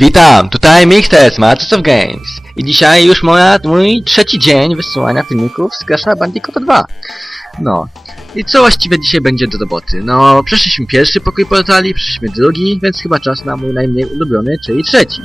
Witam, tutaj z Masters of Games i dzisiaj już moja, mój trzeci dzień wysyłania filmików z Crash'a Bandicoot 2. No, i co właściwie dzisiaj będzie do roboty? No, przeszliśmy pierwszy pokój portali, przeszliśmy drugi, więc chyba czas na mój najmniej ulubiony, czyli trzeci.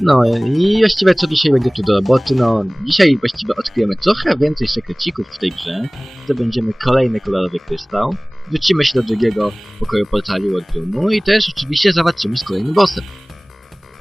No i właściwie co dzisiaj będzie tu do roboty? No, dzisiaj właściwie odkryjemy trochę więcej sekrecików w tej grze, zdobędziemy kolejny kolorowy krystał, wrócimy się do drugiego pokoju portali World Roomu i też oczywiście zawalczymy z kolejnym bossem.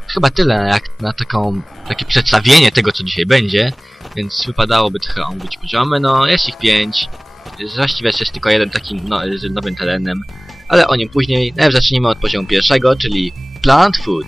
Chyba tyle jak na taką, takie przedstawienie tego, co dzisiaj będzie, więc wypadałoby trochę omówić poziomy, no jest ich pięć, właściwie jest tylko jeden taki no, z nowym terenem, ale o nim później, najpierw zacznijmy od poziomu pierwszego, czyli Plant Food.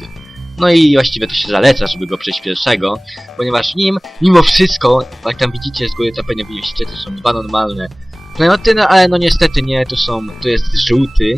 No i właściwie to się zaleca, żeby go przejść pierwszego, ponieważ nim, mimo wszystko, jak tam widzicie z góry zapewne widzieliście, to są dwa normalne klejnoty, no ale no niestety nie, to są, to jest żółty,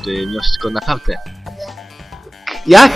który mimo wszystko naprawdę jak,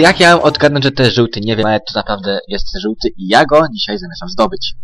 jak ja mam odgadnąć, że to jest żółty? Nie wiem, ale to naprawdę jest żółty i ja go dzisiaj zamierzam zdobyć.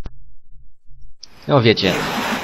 No wiecie,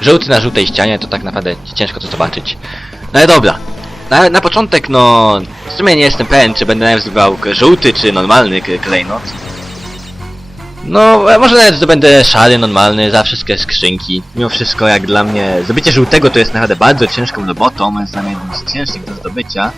żółty na żółtej ścianie to tak naprawdę ciężko to zobaczyć. No ale dobra. Na, na początek, no, w sumie nie jestem pewien, czy będę nazywał żółty, czy normalny klejnot. No, a może nawet zdobędę szary, normalny, za wszystkie skrzynki. Mimo wszystko, jak dla mnie, zdobycie żółtego to jest naprawdę bardzo ciężką robotą, jest dla jednym z cięższych do zdobycia.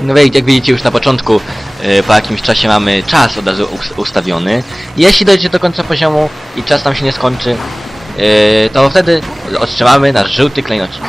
No jak widzicie już na początku, e, po jakimś czasie mamy czas od razu us- ustawiony. Jeśli dojdzie do końca poziomu i czas nam się nie skończy, e, to wtedy otrzymamy nasz żółty klejnocik.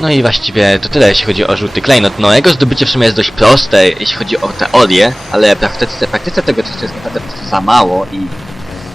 No i właściwie to tyle jeśli chodzi o żółty klejnot. No jego zdobycie w sumie jest dość proste jeśli chodzi o teorię, ale praktyce, praktyce tego czasu jest naprawdę za mało i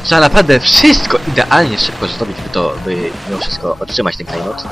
trzeba naprawdę wszystko idealnie szybko zrobić, by to, by mimo wszystko otrzymać ten klejnot.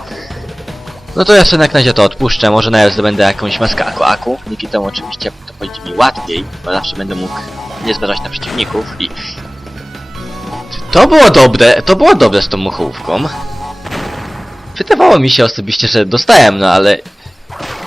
No to ja sobie na razie to odpuszczę, może nawet zdobędę jakąś maskę aku-aku. Dzięki temu oczywiście to pójdzie mi łatwiej, bo zawsze będę mógł nie zważać na przeciwników i... To było dobre, to było dobre z tą muchówką. Wydawało mi się osobiście, że dostałem, no ale...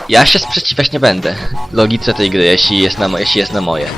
Ja się sprzeciwiać nie będę. Logice tej gry, jeśli jest na, jeśli jest na moje.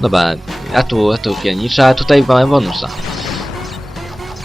Dobra, ja tu, ja tu piernicza, a tutaj mamy bonusa.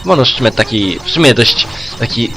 Bonus w sumie taki, w sumie dość taki,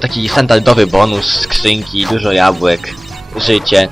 taki standardowy bonus, skrzynki, dużo jabłek, życie.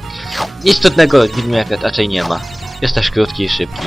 Nic trudnego w nim jak raczej nie ma. Jest też krótki i szybki.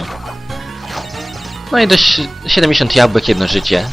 No i dość 70 jabłek, jedno życie.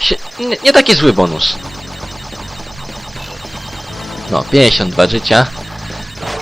Sie nie, nie taki zły bonus. No, 52 życia.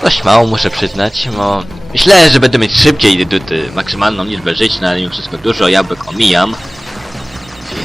Dość mało muszę przyznać, bo myślę, że będę mieć szybciej maksymalną liczbę żyć, no ale mimo wszystko dużo jabłek omijam.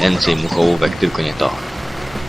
Więcej muchołówek, tylko nie to.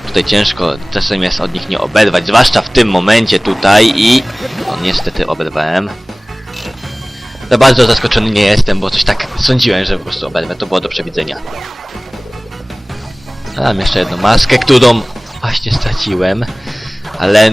Tutaj ciężko czasem jest od nich nie oberwać, zwłaszcza w tym momencie tutaj i... No niestety oberwałem. Za bardzo zaskoczony nie jestem, bo coś tak sądziłem, że po prostu oberwę, to było do przewidzenia. A, Mam jeszcze jedną maskę, którą właśnie straciłem, ale...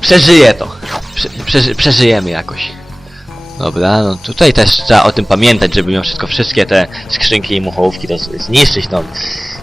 Przeżyję to. Prze przeży przeżyjemy jakoś. Dobra, no tutaj też trzeba o tym pamiętać, żeby mimo wszystko wszystkie te skrzynki i muchołówki to zniszczyć, no.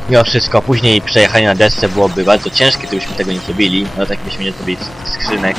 Mimo wszystko później przejechanie na desce byłoby bardzo ciężkie, gdybyśmy tego nie zrobili, no tak byśmy nie zrobili skrzynek.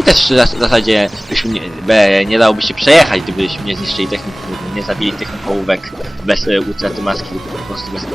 I też w zas- w zasadzie byśmy nie, be, nie dałoby się przejechać, gdybyśmy nie zniszczyli technik, nie zabili tych muchołówek bez e, utraty maski po prostu bez bez,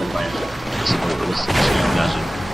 bez zniszczenia obrażeń.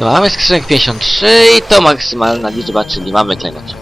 No mamy skrzynek 53 i to maksymalna liczba, czyli mamy klejnocik.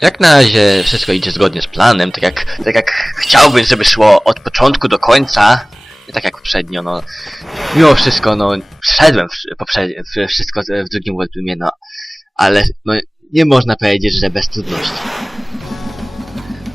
Jak na razie wszystko idzie zgodnie z planem, tak jak, tak jak chciałbym, żeby szło od początku do końca. Nie tak jak poprzednio, no. Mimo wszystko, no, wszedłem w, wszystko w drugim Worldbloomie, no. Ale, no, nie można powiedzieć, że bez trudności.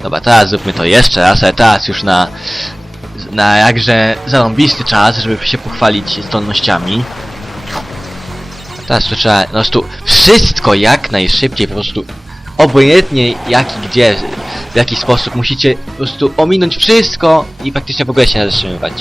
Dobra, teraz zróbmy to jeszcze raz, ale teraz już na, na jakże zarąbisty czas, żeby się pochwalić zdolnościami. A teraz to trzeba po prostu wszystko jak najszybciej, po prostu obojętnie jak i gdzie, w jaki sposób, musicie po prostu ominąć wszystko i praktycznie w ogóle się zatrzymywać,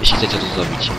jeśli chcecie to zrobić.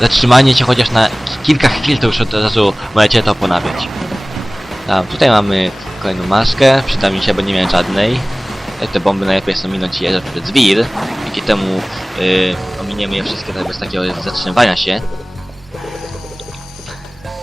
Zatrzymanie się chociaż na ki- kilka chwil, to już od razu możecie to ponawiać. A, tutaj mamy kolejną maskę, przyda się, bo nie miałem żadnej. E, Te bomby najlepiej jest ominąć je przez wir, dzięki temu yy, ominiemy je wszystkie tak bez takiego zatrzymywania się.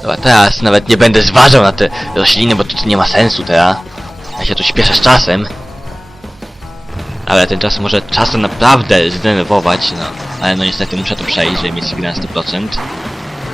Dobra, teraz nawet nie będę zważał na te rośliny, bo to, to nie ma sensu teraz. Ja się tu śpieszę z czasem. Ale ten czas może czasem naprawdę zdenerwować, no. Ale no niestety muszę to przejść, żeby mieć na 100%.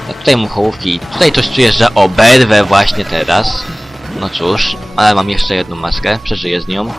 A tutaj muchołówki, tutaj coś czuję, że oberwę właśnie teraz. No cóż, ale mam jeszcze jedną maskę, przeżyję z nią.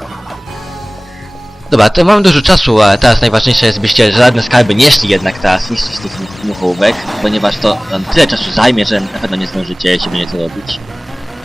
Dobra, to mam dużo czasu, ale teraz najważniejsze jest, byście żadne skarby nie szli jednak teraz niszczyć tych muchołówek, ponieważ to nam tyle czasu zajmie, że na pewno nie zdążycie, jeśli będziecie robić.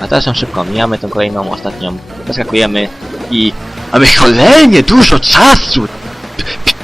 A teraz ją szybko mijamy tą kolejną, ostatnią, zaskakujemy i mamy cholernie dużo czasu!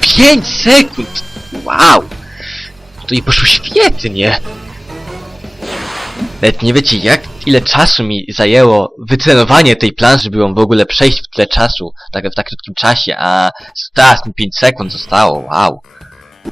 5 sekund! Wow! To i poszło świetnie! Nawet nie wiecie jak, ile czasu mi zajęło wytrenowanie tej planszy, żeby ją w ogóle przejść w tyle czasu, tak w tak krótkim czasie, a teraz mi 5 sekund zostało, wow.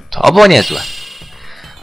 To było niezłe.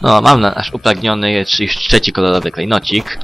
No, mam na nasz upragniony, już trzeci kolorowy klejnocik.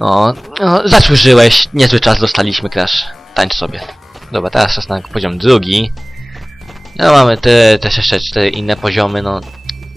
No, no, zasłużyłeś, niezły czas dostaliśmy, Crash. Tańcz sobie. Dobra, teraz czas na poziom drugi. No, mamy te, też jeszcze cztery inne poziomy, no.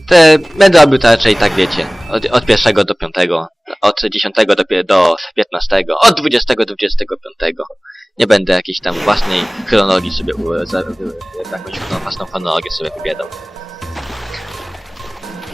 Te będę robił to raczej tak wiecie, od, od pierwszego do piątego, od dziesiątego do, pie- do piętnastego, od dwudziestego do dwudziestego piątego. Nie będę jakiejś tam własnej chronologii sobie, za, jakąś no, własną chronologię sobie wybierał.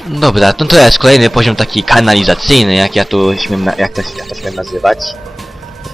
Dobra, no to jest kolejny poziom taki kanalizacyjny, jak ja tu śmiem, na, jak to, jak to śmiem nazywać.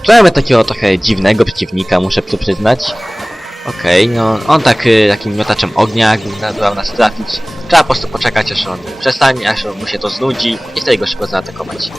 Tu mamy takiego trochę dziwnego przeciwnika, muszę przyznać. Okej, no on tak y, takim miotaczem ognia, jakby nas trafić. Trzeba po prostu poczekać aż on przestanie, aż on mu się to znudzi i wtedy go szybko zaatakować.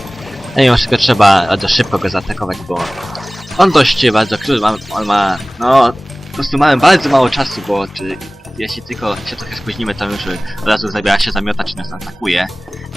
No mimo wszystko trzeba bardzo szybko go zaatakować, bo on dość bardzo krótko, on ma, no po prostu mamy bardzo mało czasu, bo czy, jeśli tylko się trochę spóźnimy, to już od razu zabiera się za miotacz i nas atakuje.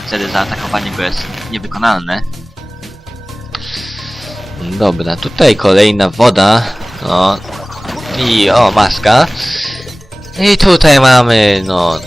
Wtedy zaatakowanie go jest niewykonalne. Dobra, tutaj kolejna woda. No. I o, maska. I tutaj mamy, no,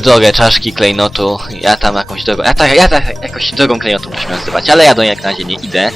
drogę czaszki klejnotu. Ja tam jakąś drogą, ja tak, ja tak jakoś drogą klejnotu muszę nazywać, ale ja do niej jak na razie nie idę.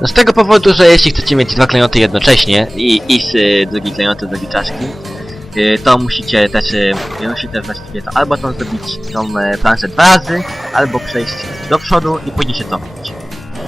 No z tego powodu, że jeśli chcecie mieć dwa klejnoty jednocześnie i, i z y, drugi klejnoty, drugi czaszki, y, to musicie też, y, musicie właściwie to albo tą zrobić tą e, planszę dwa razy, albo przejść do przodu i później się cofnąć.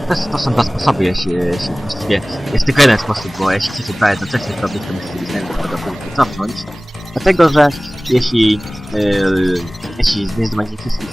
To, to są dwa sposoby, jeśli, jeśli właściwie jest tylko jeden sposób, bo jeśli chcecie dwa jednocześnie zrobić, to musicie do przodu i cofnąć. Dlatego, że jeśli, yy, jeśli nie zdobędziecie wszystkich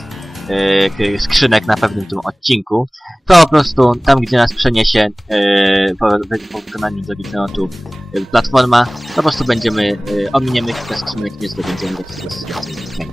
yy, skrzynek na pewnym tym odcinku, to po prostu tam, gdzie nas przeniesie yy, po, po wykonaniu tematu yy, platforma, to po prostu będziemy, yy, ominiemy kilka skrzynek, nie zdobędziemy do wszystkich skrzynek.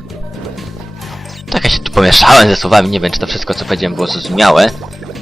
Tak, ja się tu pomieszałem ze słowami, nie wiem, czy to wszystko, co powiedziałem, było zrozumiałe.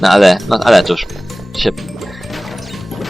No ale, no ale cóż, się...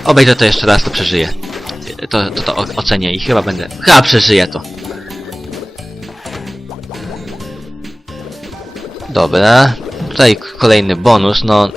Obejrzę to jeszcze raz, to przeżyję. To, to, to ocenię i chyba będę... Chyba przeżyję to. Dobra, tutaj kolejny bonus, no...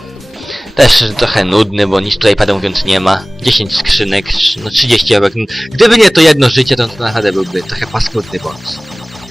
Też trochę nudny, bo nic tutaj, prawdę mówiąc, nie ma. 10 skrzynek, no 30 jabłek. Gdyby nie to jedno życie, to, to naprawdę byłby trochę paskudny bonus.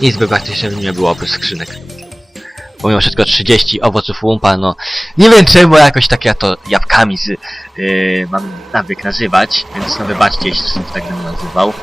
Nic by praktycznie nie było oprócz skrzynek. Pomimo wszystko 30 owoców łumpa, no nie wiem czemu jakoś tak ja to jabłkami z, yy, mam nawyk nazywać, więc no wybaczcie, jeśli tak nazywał.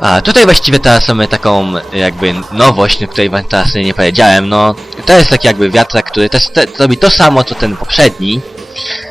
A tutaj właściwie teraz mamy taką jakby nowość, o której wam teraz nie powiedziałem, no to jest taki jakby wiatrak, który też te, robi to samo co ten poprzedni,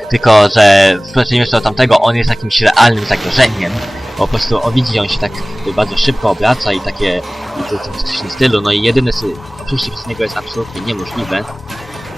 tylko że w przeciwieństwie do tamtego on jest jakimś realnym zagrożeniem. Po prostu o widzi on się tak bardzo szybko obraca i takie i to, to w stylu, no i jedyny oczywiście przez niego jest absolutnie niemożliwe.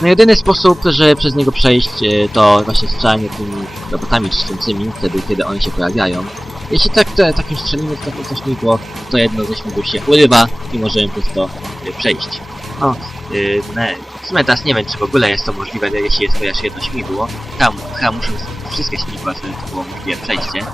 No jedyny sposób, żeby przez niego przejść e, to właśnie strzelanie tymi robotami czyszczącymi, wtedy kiedy one się pojawiają. Jeśli tak te, takim strzelimy w takie śmigło, to jedno ze śmigł się urywa i możemy przez to e, przejść. No, yy, ne, w sumie teraz nie wiem, czy w ogóle jest to możliwe, jeśli jest chociaż jedno śmigło. Tam chyba muszą wszystkie śmigła, żeby to było możliwe przejście.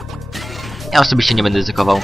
Ja osobiście nie będę ryzykował.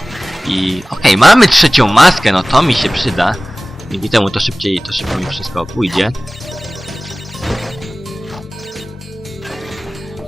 I okej, mamy trzecią maskę, no to mi się przyda. Dzięki temu to szybciej, to szybko mi wszystko pójdzie.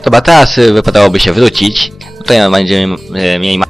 Chyba teraz y, wypadałoby się wrócić. Tutaj będziemy y, mieli ma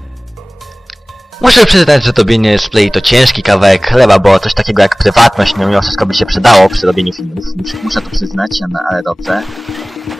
Muszę przyznać, że robienie display to ciężki kawałek chleba, bo coś takiego jak prywatność no mimo wszystko by się przydało przy robieniu filmów. Muszę, muszę to przyznać, no, ale dobrze.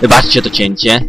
Wybaczcie to cięcie.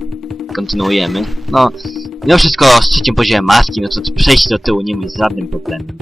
Kontynuujemy. No, mimo wszystko z trzecim poziomem maski, no to przejść do tyłu nie jest żadnym problemem.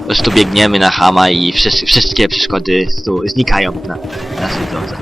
Po prostu biegniemy na Hama i wszyscy, wszystkie przeszkody tu znikają na, na naszej drodze.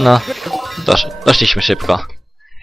No, dosz, doszliśmy szybko.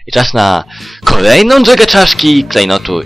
I czas na kolejną drzegę czaszki klejnotu.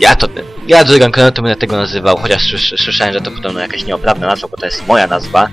Ja to, ja drzegę klejnotu będę tego nazywał, chociaż słysz- słyszałem, że to podobno jakaś nieoprawna nazwa, bo to jest moja nazwa.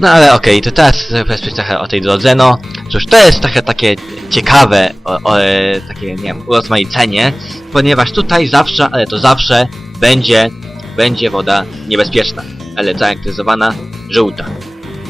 No ale okej, to teraz powiedzmy trochę o tej drodze, no cóż, to jest trochę takie ciekawe, o, o, e, takie, nie wiem, urozmaicenie, ponieważ tutaj zawsze, ale to zawsze będzie, będzie woda niebezpieczna, ale zaaktywizowana żółta.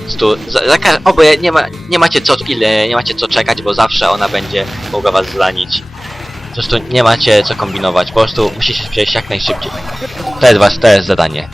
Więc Tu, za, za, ka- oboje nie, ma, nie macie co, ile, nie macie co czekać, bo zawsze ona będzie mogła was zranić. Prostu nie macie co kombinować, po prostu musicie przejść jak najszybciej. To jest was, to jest zadanie.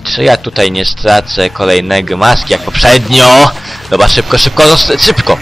I czy ja tutaj nie stracę kolejnego maski jak poprzednio? Dobra, szybko, szybko, szybko!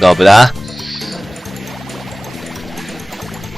Dobra.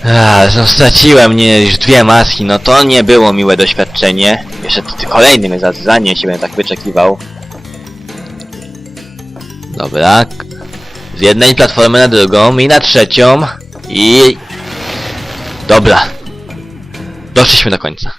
A, no straciłem nie już dwie maski, no to nie było miłe doświadczenie. Jeszcze t- kolejny mnie za zadanie się będę tak wyczekiwał. Dobra. Z jednej platformy na drugą i na trzecią. I... Dobra. Doszliśmy do końca.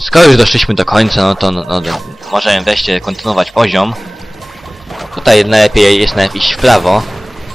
Skoro już doszliśmy do końca, no to no, no, możemy wreszcie kontynuować poziom. Tutaj najlepiej jest najpierw iść w prawo.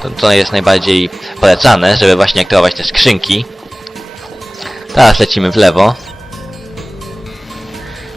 To, to jest najbardziej polecane, żeby właśnie aktywować te skrzynki. Teraz lecimy w lewo.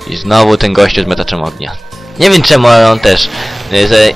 I znowu ten gościu z metaczem ognia. Nie wiem czemu ale on też. y, że-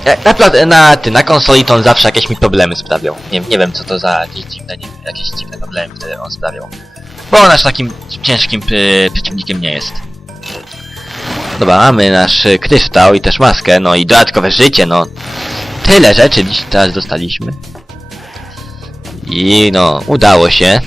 Na, na, na konsoli to on zawsze jakieś mi problemy sprawiał. Nie, nie wiem co to za jakieś dziwne, nie, jakieś dziwne problemy, które on sprawiał. Bo on aż takim ciężkim y, przeciwnikiem nie jest. Dobra, mamy nasz y, krystał i też maskę, no i dodatkowe życie, no. Tyle rzeczy dziś teraz dostaliśmy. I no, udało się.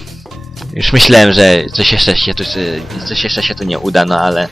Już myślałem, że coś jeszcze się tu, y, coś jeszcze się tu nie uda, no ale...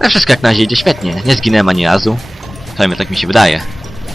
Ale wszystko jak na razie idzie świetnie. Nie zginąłem ani razu. Przynajmniej tak mi się wydaje.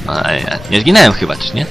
No, nie zginąłem chyba, czy nie?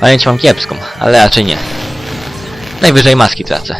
Pamięć mam kiepską, ale raczej nie. Najwyżej maski tracę.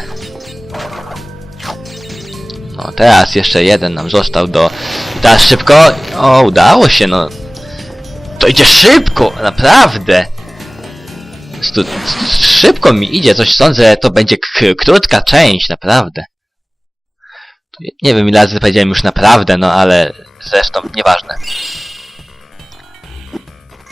No teraz jeszcze jeden nam został do... Teraz szybko... O, udało się, no. To idzie szybko, naprawdę. Stu... Szybko mi idzie, coś sądzę, to będzie krótka część, naprawdę. Nie wiem ile razy powiedziałem już naprawdę, no ale zresztą nieważne.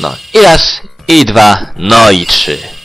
No i raz, i dwa, no i trzy.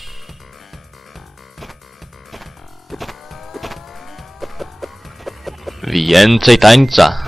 Więcej tańca.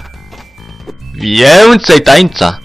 Więcej tańca.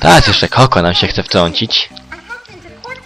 Teraz jeszcze Koko nam się chce wtrącić.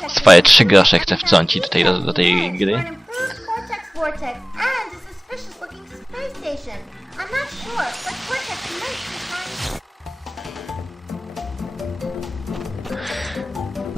Swoje trzy grosze chce wtrącić do tej, do, do tej gry. I'm not sure,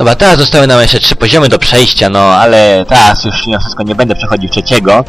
Dobra, teraz zostały nam jeszcze trzy poziomy do przejścia, no ale teraz już mimo wszystko nie będę przechodził trzeciego.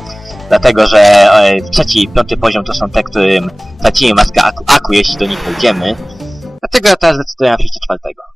Dlatego, że e, trzeci i piąty poziom to są te, którym tracimy maskę aku, aku jeśli do nich dojdziemy. Dlatego ja teraz zdecyduję na przejście czwartego.